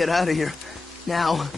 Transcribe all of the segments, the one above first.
get out of here. Now.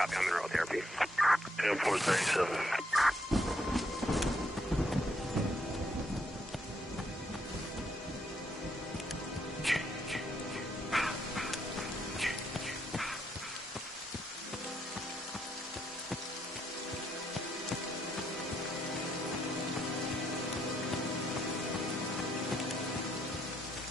Copy on mineral therapy. 10-437.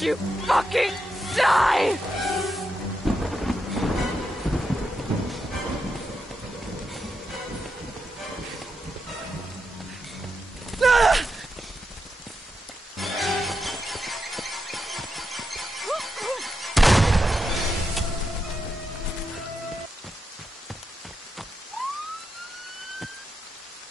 You fucking die?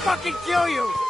Fucking kill you!